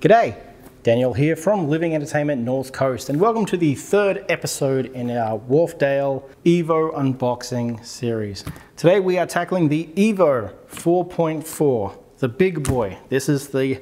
G'day, Daniel here from Living Entertainment North Coast, and welcome to the third episode in our Wharfedale Evo unboxing series. Today we are tackling the Evo 4.4, the big boy. This is the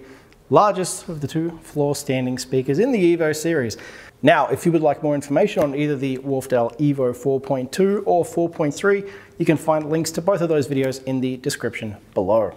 largest of the two floor standing speakers in the Evo series. Now, if you would like more information on either the Wharfedale Evo 4.2 or 4.3, you can find links to both of those videos in the description below.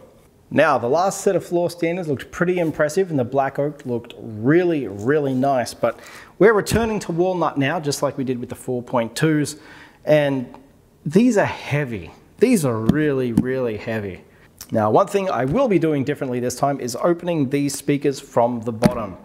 Now, the last set of floor standers looked pretty impressive and the black oak looked really, really nice, but we're returning to walnut now, just like we did with the 4.2s, and these are heavy. These are really, really heavy. Now, one thing I will be doing differently this time is opening these speakers from the bottom.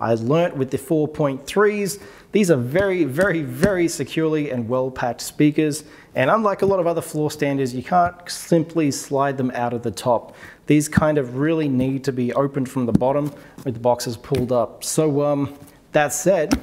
I learnt with the 4.3s, these are very, very, very securely and well-packed speakers. And unlike a lot of other floor standers, you can't simply slide them out of the top. These kind of really need to be opened from the bottom with the boxes pulled up. So um, that said,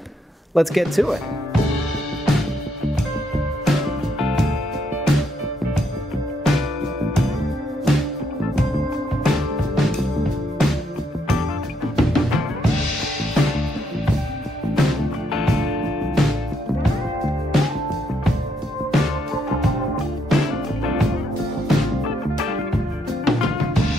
let's get to it.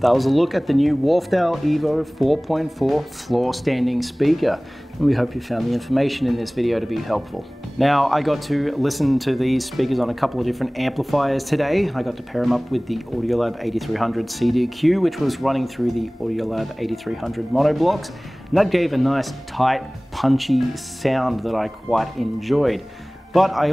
That was a look at the new Wharfedale Evo 4.4 floor standing speaker. And we hope you found the information in this video to be helpful. Now, I got to listen to these speakers on a couple of different amplifiers today. I got to pair them up with the Audiolab 8300 CDQ, which was running through the Audiolab 8300 monoblocks. And that gave a nice, tight, punchy sound that I quite enjoyed. But I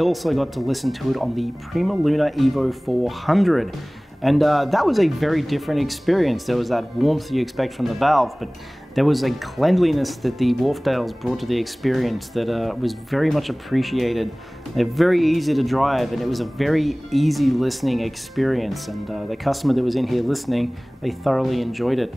also got to listen to it on the PrimaLuna Evo 400. And uh, that was a very different experience. There was that warmth you expect from the valve, but there was a cleanliness that the Wharfedales brought to the experience that uh, was very much appreciated. They're very easy to drive and it was a very easy listening experience. And uh, the customer that was in here listening, they thoroughly enjoyed it.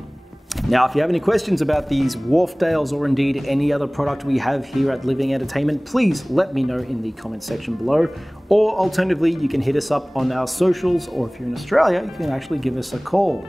Now, if you have any questions about these Wharfedales or indeed any other product we have here at Living Entertainment, please let me know in the comment section below. Or alternatively, you can hit us up on our socials, or if you're in Australia, you can actually give us a call.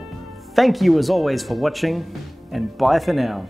Thank you as always for watching, and bye for now.